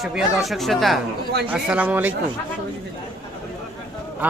সুপ্রিয় দর্শক শ্রোতা, আসসালামু আলাইকুম।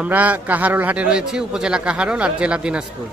আমরা কাহারোল হাটে রয়েছি, উপজেলা কাহারোল আর জেলা দিনাজপুর।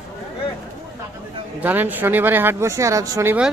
জানেন, শনিবারে হাট বসে আর আজ শনিবার।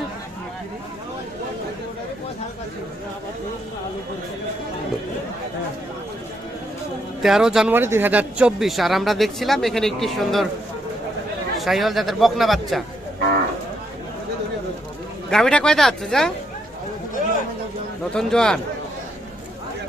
তেরো জানুয়ারি দুই হাজার চব্বিশ, আর আমরা দেখছিলাম এখানে একটি সুন্দর সাইহল জাতের বকনা বাচ্চা। গাভিটা কয় দাঁত, যা? নতুন জোয়ান।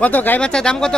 কত? গাই বাচ্চার দাম কত?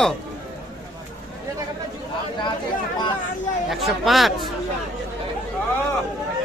একশো পাঁচ।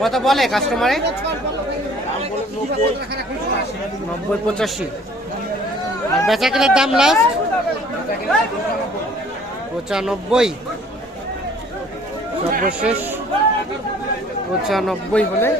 কত বলে কাস্টমারে নব্বই পঁচাশি। আর বেচা কেনার দাম লাস্ট পঁচানব্বই। সর্বশেষ পঁচানব্বই হলে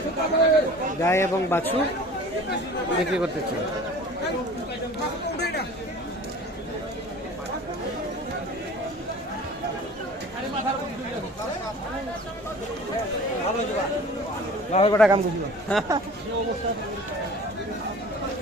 গায়ে এবং বাছুর বিক্রি করতে চাই।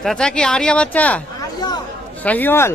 চাচা কি আরিয়া বাচ্চা? শাহিওয়াল?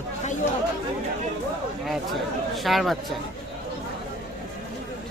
আচ্ছা সার বাচ্চা।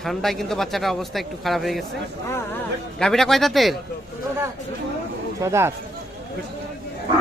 ঠান্ডায় কিন্তু বাচ্চাটার অবস্থা একটু খারাপ হয়ে গেছে। গাভিটা কয় দাঁতের?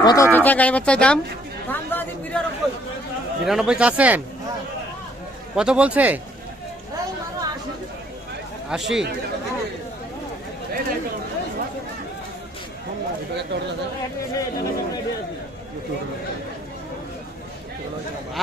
কত চাচা গাই বাচ্চার দাম? বিরানব্বই চাচ্ছেন? কত বলছে? আশি।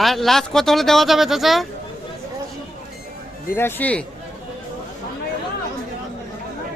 আর লাস্ট কত হলে দেওয়া যাবে চাচা? বিরাশি।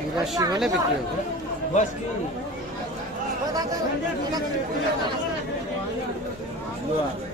বিরাশি হলে বিক্রি হবে। কতগুলো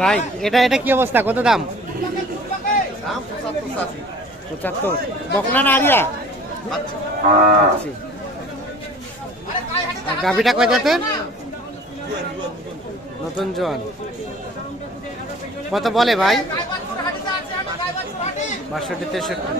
ভাই এটা এটা কি অবস্থা? কত দাম? পঁচাত্তর বকনা না আরিয়া? আচ্ছা। আর গাভিটা কয় জাতের? নতুন জোয়ান কত বলে ভাই? বাষট্টি তেষট্টি।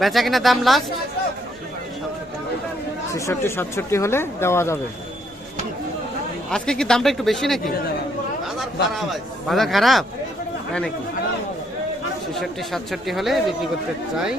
বেচা কিনা দাম লাস্ট ছেষট্টি, সাতষট্টি হলে দেওয়া যাবে। আজকে কি দামটা একটু বেশি নাকি? বাজার খারাপ? তাই নাকি? ছেষট্টি, সাতষট্টি হলে বিক্রি করতে চাই।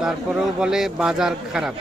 তারপরেও বলে বাজার খারাপ।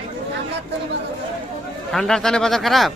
ঠান্ডার টানে বাজার খারাপ?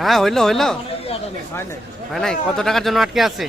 হ্যাঁ হইল হইল। হয় নাই? কত টাকার জন্য আটকে আছে?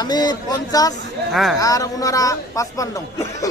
আমি পঞ্চাশ হ্যাঁ। আর ওনারা পাঁচপান্ন।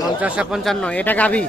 পঞ্চাশ পঞ্চান্ন এটা গাভি?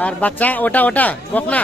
আর বাচ্চা ওটা ওটা বকনা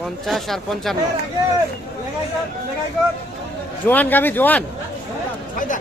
পঞ্চাশ আর পঞ্চান্ন। জোয়ান গাভি জোয়ান?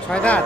ছয় দাঁত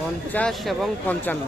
পঞ্চাশ এবং পঞ্চান্ন।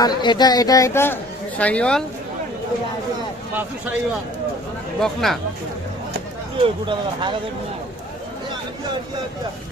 আর এটা এটা এটা শাহিওয়াল। বকনা।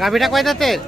গাভিটা কয় দাঁতের?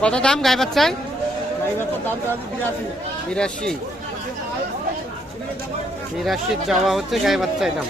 কত দাম গাই বাচ্চায় বিরাশি। বিরাশি। যাওয়া হচ্ছে গাই বাচ্চায় দাম।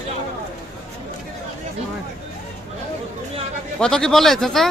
কত কি বলে চাচা?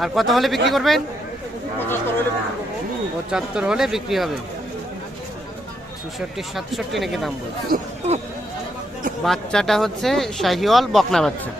আর কত হলে বিক্রি করবেন? পঁচাত্তর হলে বিক্রি হবে। ছেষট্টি সাতষট্টি নাকি দাম বলছে? বাচ্চাটা হচ্ছে শাহিওয়াল বকনা বাচ্চা।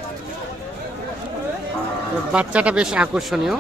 বাচ্চাটা বেশ আকর্ষণীয়।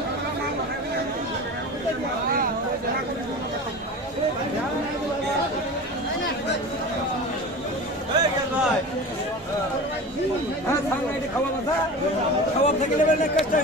খাওয়া থেকে নেবেন না কাজটা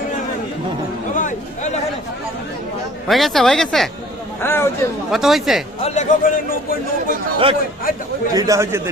ভাই হয়ে গেছে হয়ে গেছে? হ্যাঁ কত হয়েছে?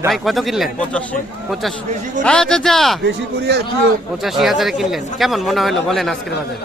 ভাই কত কিনলেন? পঁচাশি। হ্যাঁ আর কি পঁচাশি হাজারে কিনলেন। কেমন মনে হলো? বলেন আজকের বাজার।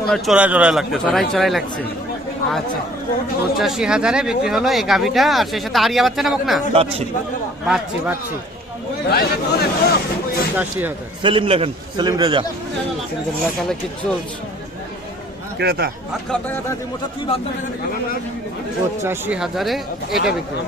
মনে হয় চড়াই চড়াই লাগতেছে। চড়াই চড়াই লাগছে। আচ্ছা। পঁচাশি হাজারে বিক্রি হলো এই গাভিটা আর সেই সাথে আরিয়া বাচ্চা না বক না? বাচ্চি। পঁচাশি হাজার সেলিম লেখেন সেলিম রেজা। লেখালেখি চলছে? ক্রেতা। পঁচাশি হাজারে এটা বিক্রি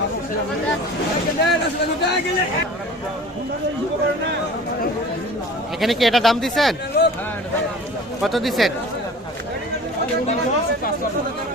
এখানে কি এটা দাম দিছেন কত দিছেন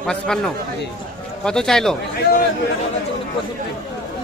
পাঁচপান্ন। কত চাইলো?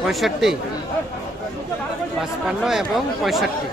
পঁয়ষট্টি। পাঁচপান্ন এবং পঁয়ষট্টি।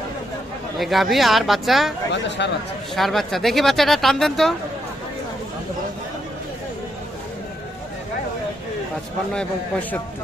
এই গাভী আর বাচ্চা? সার বাচ্চা। সার বাচ্চা। দেখি বাচ্চাটা টান দেন তো। পাঁচপান্ন এবং পঁয়ষট্টি।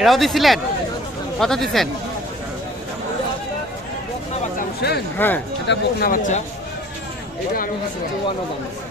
এরাও দিছিলেন? কত দিছেন? হ্যাঁ। এটা বকনা বাচ্চা। এটা আমি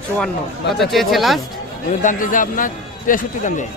চুয়ান্ন কত চেয়েছে লাস্ট এর দাম দিয়েছে আপনার তেষট্টি দাম দেয়।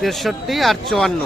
তেষট্টি আর চুয়ান্ন।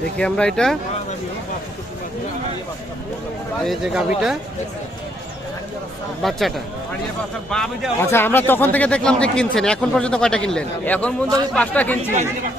দেখি আমরা এটা। এই যে গাভিটা। বাচ্চাটা। আচ্ছা আমরা তখন থেকে দেখলাম যে কিনছেন এখন পর্যন্ত কয়টা কিনলেন? এখন পর্যন্ত আমি পাঁচটা কিনছি।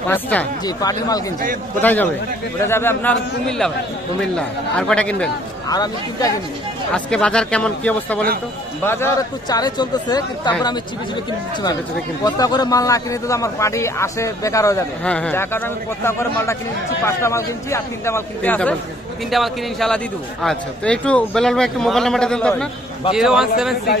পাঁচটা? জি পাটির মাল কিনছি কোথায় যাবে? ওটা যাবে আপনার কুমিল্লা ভাই। কুমিল্লা। আর কয়টা কিনবেন? আর আমি তিনটা কিনছি আজকে বাজার কেমন কি অবস্থা বলেন তো? বাজার একটু চারে চলতেছে কিন্তু তারপর আমি চিপে চিপে কিনে দিচ্ছি মাল চিপে চিপে কিনতে। কত্তা করে মাল না কিনে তো আমার পার্টি আসে বেকার হয়ে যাবে। হ্যাঁ, হ্যাঁ। যার কারণে আমি কত্তা করে মালটা কিনে দিচ্ছি পাঁচটা মাল কিনছি আর তিনটা মাল কিনতে আছে তিনটা মাল কিনে ইনশাল্লাহ দিয়ে দেবো। আচ্ছা তো একটু বেলাল ভাই একটু মোবাইল নাম্বারটা দেন তো আপনার। Zero one seven six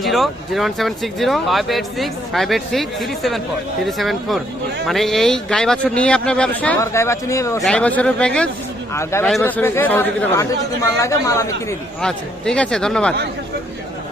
zero. Zero one seven six zero. Five eight six. Five eight six. Three seven four. Three seven four. মানে এই গাই বাছুর নিয়ে আপনার ব্যবসা? আমার গাই বাচ্চা নিয়ে ব্যবসা। গাই বাছুরের প্যাকেজ? আর গাই গাই বাছুরের বাছুরের প্যাকেজ সহযোগিতা করেন। হাটে যদি মাল লাগে মাল আমি কিনে দিই। আচ্ছা ঠিক আছে ধন্যবাদ।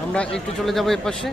আমরা একটু চলে যাব এই পাশে।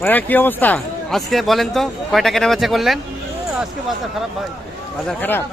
ভাইয়া কি অবস্থা? আজকে বলেন তো কয়টা কেনা বেচা করলেন? আজকে বাজার খারাপ ভাই। বাজার খারাপ?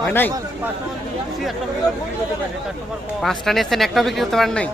হয় নাই? পাঁচটা নিয়েছেন একটাও বিক্রি করতে পারেন নাই?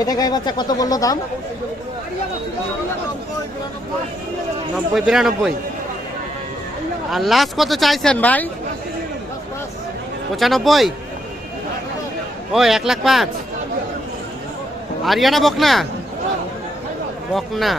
এটা গাই বাচ্চা কত বলল দাম? নব্বই বিরানব্বই। আর লাস্ট কত চাইছেন ভাই? পঁচানব্বই? ও এক লাখ পাঁচ। আরিয়ানা বকনা? বকনা।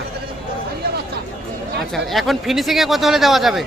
আচ্ছা এখন ফিনিশিং এ কত হলে দেওয়া যাবে?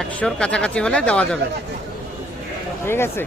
একশোর কাছাকাছি হলে দেওয়া যাবে। ঠিক আছে?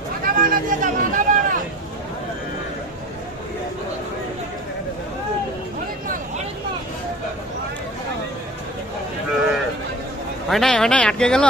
হয় নাই হয় নাই, আটকে গেল?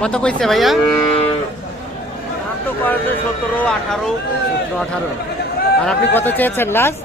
কত কইছে ভাইয়া? সতেরো, আঠারো। সতেরো আঠারো আর আপনি কত চেয়েছেন লাস্ট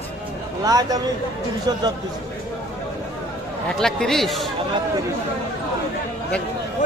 লাস্ট আমি তিরিশের জব দিছি। এক লাখ তিরিশ?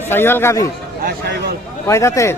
সাইওয়াল গাভি। হ্যাঁ কয় দাঁতের?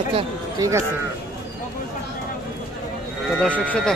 আচ্ছা ঠিক আছে। তো দর্শক শ্রোতা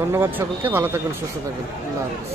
ধন্যবাদ সকলকে ভালো থাকবেন সুস্থ থাকবেন। আল্লাহ হাফিজ।